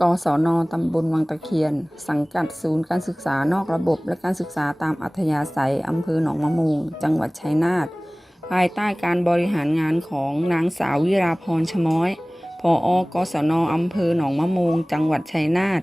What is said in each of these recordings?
กศนตำบลวังตะเคียน สังกัดศูนย์การศึกษานอกระบบ และการศึกษาตามอัธยาศัยอำเภอหนองมะมูงจังหวัดชัยนาทภายใต้การบริหารงานของนางสาววิราพรชม้อยผอกศนอำเภอหนองมะมูงจังหวัดชัยนาท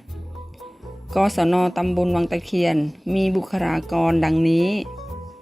กศนตำบลวังตะเคียน มีบุคลากรดังนี้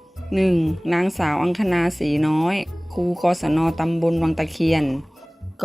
1. นางสาวอังคณาสีน้อย ครูกศนตำบลวังตะเคียน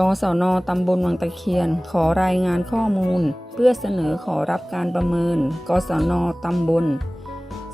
กศนตำบลวังตะเคียน ขอรายงานข้อมูล เพื่อเสนอขอรับการประเมิน กศนตำบล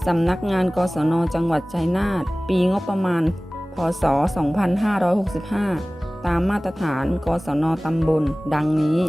สำนักงาน กศนจังหวัดชัยนาทปีงบประมาณ พศ 2565 ตามมาตรฐาน กศนตำบล ดังนี้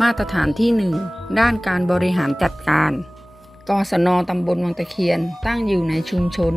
มาตรฐานที่ 1 ด้านการบริหารจัดการ กศนตำบลวังตะเคียน ตั้งอยู่ในชุมชน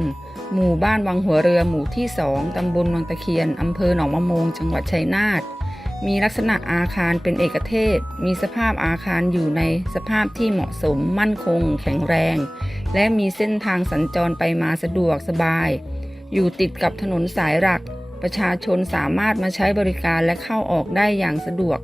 หมู่บ้านวังหัวเรือหมู่ที่ 2 ตำบลวังตะเคียน อำเภอหนองมะโมง จังหวัดชัยนาท มีลักษณะอาคารเป็นเอกเทศ มีสภาพอาคารอยู่ในสภาพที่เหมาะสม มั่นคง แข็งแรง และมีเส้นทางสัญจรไปมาสะดวกสบาย อยู่ติดกับถนนสายหลัก ประชาชนสามารถมาใช้บริการและเข้าออกได้อย่างสะดวก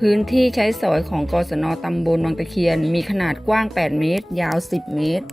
พื้นที่ใช้สอยของกศนตำบลวังตะเคียน มีขนาดกว้าง 8 เมตร ยาว 10 เมตร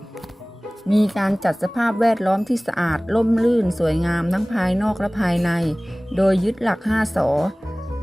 มีการจัดสภาพแวดล้อมที่สะอาดร่มรื่น สวยงามทั้งภายนอกและภายใน โดยยึดหลัก 5สอ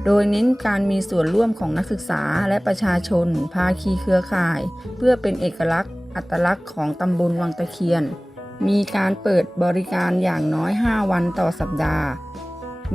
โดยเน้นการมีส่วนร่วมของนักศึกษาและประชาชน ภาคีเครือข่าย เพื่อเป็นเอกลักษณ์ อัตลักษณ์ของตำบลวังตะเคียน มีการเปิดบริการอย่างน้อย 5 วันต่อสัปดาห์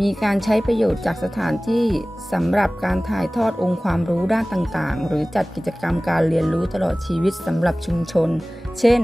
มีการใช้ประโยชน์จากสถานที่สำหรับการถ่ายทอดองค์ความรู้ด้านต่างๆ หรือจัดกิจกรรมการเรียนรู้ตลอดชีวิตสำหรับชุมชน เช่น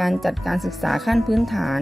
การจัดการศึกษาขั้นพื้นฐาน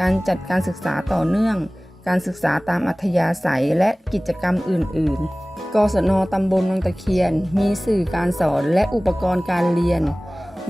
การจัดการศึกษาต่อเนื่อง การศึกษาตามอัธยาศัยและกิจกรรมอื่น ๆ กศนตำบลวังตะเคียน มีสื่อการสอนและอุปกรณ์การเรียน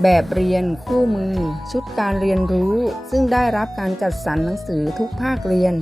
แบบเรียนคู่มือ ชุดการเรียนรู้ ซึ่งได้รับการจัดสรรหนังสือทุกภาคเรียน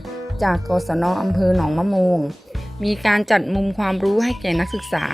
จากกศนอำเภอหนองมะโมง มีการจัดมุมความรู้ให้แก่นักศึกษา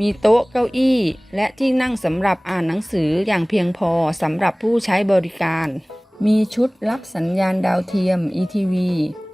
มีโต๊ะเก้าอี้ และที่นั่งสำหรับอ่านหนังสืออย่างเพียงพอสำหรับผู้ใช้บริการ มีชุดรับสัญญาณดาวเทียม ETV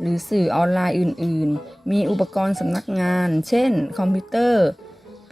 หรือสื่อออนไลน์อื่น ๆ มีอุปกรณ์สำนักงาน เช่น คอมพิวเตอร์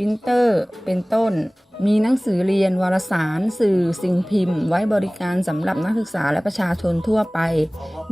รินเตอร์ เป็นต้น มีหนังสือเรียนวารสาร สื่อสิ่งพิมพ์ ไว้บริการสำหรับนักศึกษาและประชาชนทั่วไป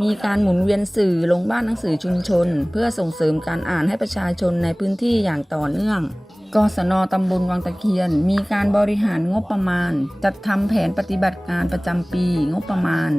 มีการหมุนเวียนสื่อลงบ้านหนังสือชุมชน เพื่อส่งเสริมการอ่านให้ประชาชนในพื้นที่อย่างต่อเนื่องกศนตำบลวังตะเคียน มีการบริหารงบประมาณ จัดทำแผนปฏิบัติการประจำปี งบประมาณ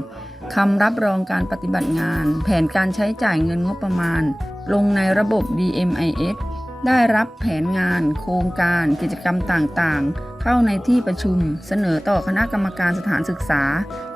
คำรับรองการปฏิบัติงาน แผนการใช้จ่ายเงินงบประมาณ ลงในระบบ DMIS ได้รับแผนงาน โครงการกิจกรรมต่างๆ เข้าในที่ประชุม เสนอต่อคณะกรรมการสถานศึกษา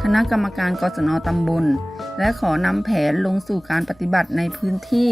คณะกรรมการกศนตำบล และขอนำแผนลงสู่การปฏิบัติในพื้นที่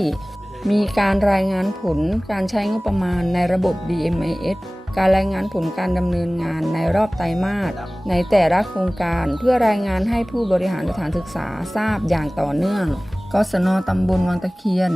มีการรายงานผลการใช้งบประมาณในระบบ DMIS การรายงานผลการดำเนินงานในรอบไตรมาสในแต่ละโครงการเพื่อรายงานให้ผู้บริหารสถานศึกษาทราบอย่างต่อเนื่องกศนตำบลวังตะเคียน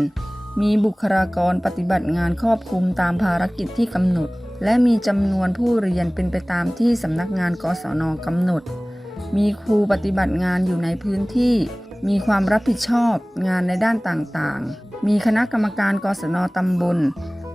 มีบุคลากรปฏิบัติงานครอบคลุมตามภารกิจที่กำหนด และมีจำนวนผู้เรียนเป็นไปตามที่สำนักงานกศนกำหนด มีครูปฏิบัติงานอยู่ในพื้นที่ มีความรับผิดชอบงานในด้านต่างๆ มีคณะกรรมการกศนตำบล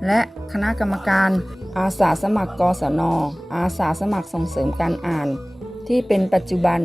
และคณะกรรมการอาสาสมัครกศน อาสาสมัครส่งเสริมการอ่าน ที่เป็นปัจจุบัน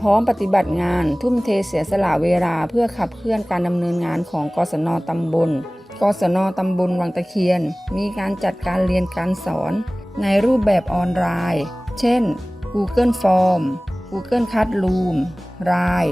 พร้อมปฏิบัติงาน ทุ่มเทเสียสละเวลาเพื่อขับเคลื่อนการดำเนินงานของกศนตำบล กศนตำบลวังตะเคียน มีการจัดการเรียนการสอน ในรูปแบบออนไลน์ เช่น Google Form Google Classroom l i n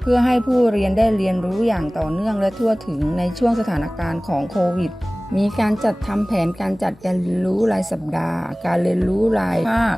เพื่อให้ผู้เรียนได้เรียนรู้อย่างต่อเนื่องและทั่วถึงในช่วงสถานการณ์ของโควิด มีการจัดทำแผนการจัดการเรียนรู้รายสัปดาห์ การเรียนรู้รายภาค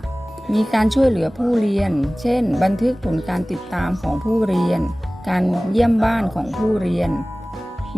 มีการช่วยเหลือผู้เรียน เช่น บันทึกผลการติดตามของผู้เรียน การเยี่ยมบ้านของผู้เรียน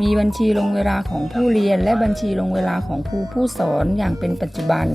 มีบัญชีลงเวลาของผู้เรียน และบัญชีลงเวลาของครูผู้สอนอย่างเป็นปัจจุบัน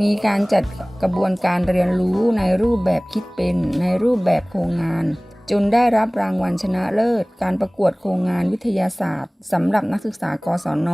มีการจัดกระบวนการเรียนรู้ในรูปแบบคิดเป็น ในรูปแบบโครงงาน จนได้รับรางวัลชนะเลิศ การประกวดโครงงานวิทยาศาสตร์สำหรับนักศึกษากศน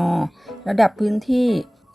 ระดับพื้นที่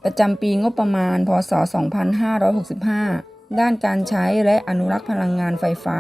ประจำปีงบประมาณ พศ 2565 ด้านการใช้และอนุรักษ์พลังงานไฟฟ้า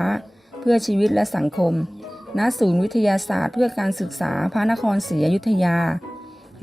เพื่อชีวิตและสังคม ณ ศูนย์วิทยาศาสตร์เพื่อการศึกษาพระนครศรีอยุธยา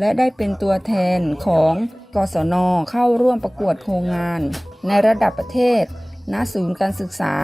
และได้เป็นตัวแทนของกศนเข้าร่วมประกวดโครงงาน ในระดับประเทศ ณ ศูนย์การศึกษา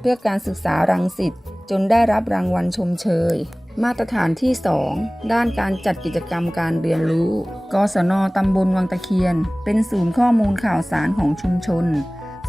เพื่อการศึกษารังสิตจนได้รับรางวัลชมเชย มาตรฐานที่ 2 ด้านการจัดกิจกรรมการเรียนรู้ กศนตำบลวังตะเคียน เป็นศูนย์ข้อมูลข่าวสารของชุมชน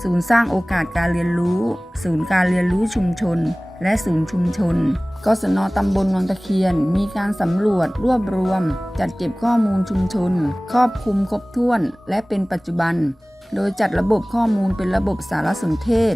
ศูนย์สร้างโอกาสการเรียนรู้ ศูนย์การเรียนรู้ชุมชน และศูนย์ชุมชน กศนตำบลวังตะเคียน มีการสำรวจรวบรวม จัดเก็บข้อมูลชุมชน ครอบคลุมครบถ้วน และเป็นปัจจุบัน โดยจัดระบบข้อมูลเป็นระบบสารสนเทศ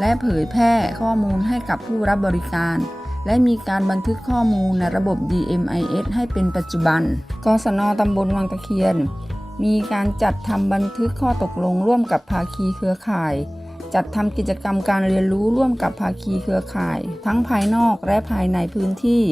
และเผยแพร่ข้อมูลให้กับผู้รับบริการและมีการบันทึกข้อมูลในระบบ DMIS ให้เป็นปัจจุบัน กศนตำบลวังตะเคียน มีการจัดทำบันทึกข้อตกลงร่วมกับภาคีเครือข่าย จัดทำกิจกรรมการเรียนรู้ร่วมกับภาคีเครือข่าย ทั้งภายนอกและภายในพื้นที่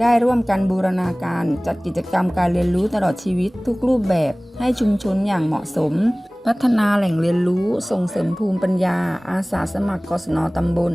ได้ร่วมกันบูรณาการ จัดกิจกรรมการเรียนรู้ตลอดชีวิตทุกรูปแบบ ให้ชุมชนอย่างเหมาะสม พัฒนาแหล่งเรียนรู้ ส่งเสริมภูมิปัญญา อาสาสมัครกศนตำบล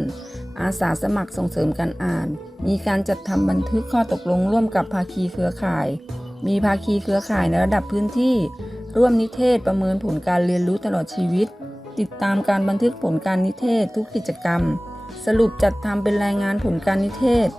อาสาสมัครส่งเสริมการอ่าน มีการจัดทำบันทึกข้อตกลงร่วมกับภาคีเครือข่าย มีภาคีเครือข่ายในระดับพื้นที่ ร่วมนิเทศประเมินผลการเรียนรู้ตลอดชีวิต ติดตามการบันทึกผลการนิเทศทุกกิจกรรม สรุปจัดทำเป็นรายงานผลการนิเทศ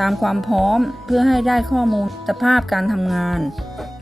ตามความพร้อมเพื่อให้ได้ข้อมูลสภาพการทำงาน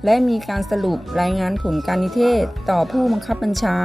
และมีการสรุปรายงานผลการนิเทศ ต่อผู้บังคับบัญชา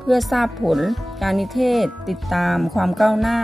เพื่อทราบผลการนิเทศ ติดตามความก้าวหน้า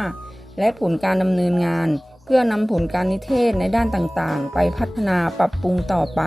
และผลการดำเนินงาน พื่อนำผลการนิเทศในด้านต่างๆ ไปพัฒนาปรับปรุงต่อไป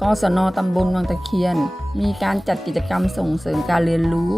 กศนตำบลวังตะเคียน มีการจัดกิจกรรมส่งเสริมการเรียนรู้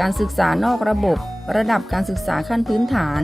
การศึกษานอกระบบ ระดับการศึกษาขั้นพื้นฐาน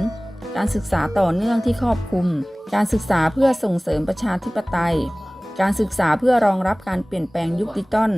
การศึกษาต่อเนื่องที่ครอบคลุม การศึกษาเพื่อส่งเสริมประชาธิปไตย การศึกษาเพื่อรองรับการเปลี่ยนแปลงยุคดิจิตอล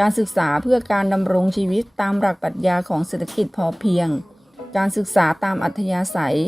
การศึกษาเพื่อการดำรงชีวิตตามหลักปรัชญาของเศรษฐกิจพอเพียง การศึกษาตามอัธยาศัย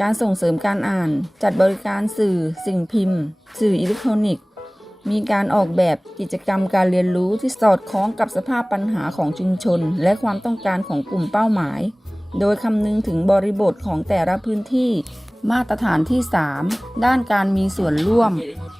การส่งเสริมการอ่าน จัดบริการสื่อ สิ่งพิมพ์ สื่ออิเล็กทรอนิกส์ มีการออกแบบกิจกรรมการเรียนรู้ที่สอดคล้องกับสภาพปัญหาของชุมชน และความต้องการของกลุ่มเป้าหมาย โดยคำนึงถึงบริบทของแต่ละพื้นที่ มาตรฐานที่ 3 ด้านการมีส่วนร่วม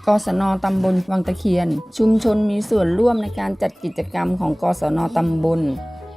กศนตำบลวังตะเคียน ชุมชนมีส่วนร่วมในการจัดกิจกรรมของกศนตำบล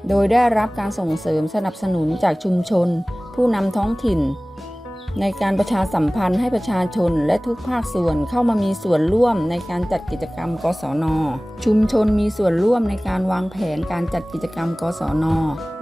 โดยได้รับการส่งเสริมสนับสนุนจากชุมชน ผู้นำท้องถิ่น ในการประชาสัมพันธ์ให้ประชาชนและทุกภาคส่วนเข้ามามีส่วนร่วมในการจัดกิจกรรม กศน ชุมชนมีส่วนร่วมในการวางแผนการจัดกิจกรรม กศน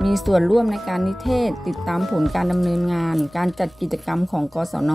มีส่วนร่วมในการนิเทศ ติดตามผลการดำเนินงาน การจัดกิจกรรมของ กศน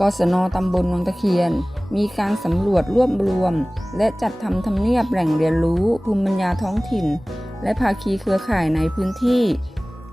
กศนตำบลวังตะเคียน มีการสำรวจรวบรวม และจัดทำทำเนียบแหล่งเรียนรู้ภูมิปัญญาท้องถิ่น และภาคีเครือข่ายในพื้นที่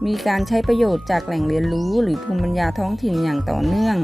มีการใช้ประโยชน์จากแหล่งเรียนรู้หรือภูมิปัญญาท้องถิ่นอย่างต่อเนื่อง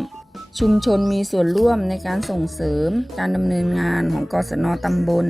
ชุมชนมีส่วนร่วมในการส่งเสริม การดำเนินงานของกศนตำบล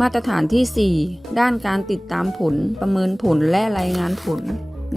มาตรฐานที่ 4 ด้านการติดตามผล ประเมินผลและรายงานผล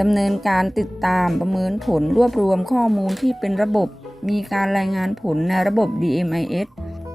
ดำเนินการติดตามประเมินผลรวบรวมข้อมูลที่เป็นระบบ มีการรายงานผลในระบบ DMIS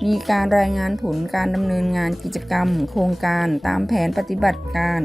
มีการรายงานผลการดำเนินงานกิจกรรม โครงการตามแผนปฏิบัติการ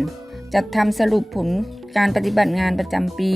จัดทำสรุปผล การปฏิบัติงานประจำปี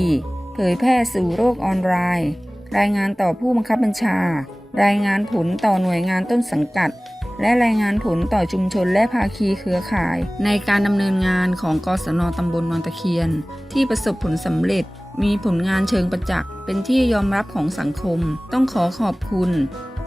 เผยแพร่สู่โลกออนไลน์ รายงานต่อผู้บังคับบัญชา รายงานผลต่อหน่วยงานต้นสังกัด และรายงานผลต่อชุมชนและภาคีเครือข่าย ในการดำเนินงานของกศนตำบลวังตะเคียน ที่ประสบผลสำเร็จ มีผลงานเชิงประจักษ์เป็นที่ยอมรับของสังคม ต้องขอขอบคุณ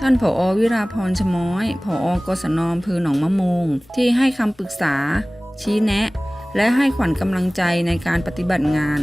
ท่านผอวิราพรชม้อย ผอกศนอำเภอหนองมะมง ที่ให้คำปรึกษา ชี้แนะ และให้ขวัญกำลังใจในการปฏิบัติงาน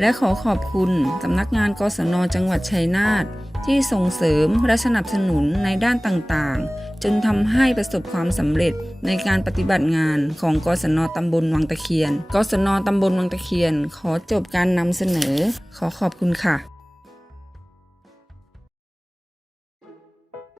และขอขอบคุณสำนักงานกศนจังหวัดชัยนาทที่ส่งเสริมและสนับสนุนในด้านต่างๆ จนทำให้ประสบความสำเร็จในการปฏิบัติงานของกศนตำบลวังตะเคียน กศนตำบลวังตะเคียน ขอจบการนำเสนอ ขอขอบคุณค่ะ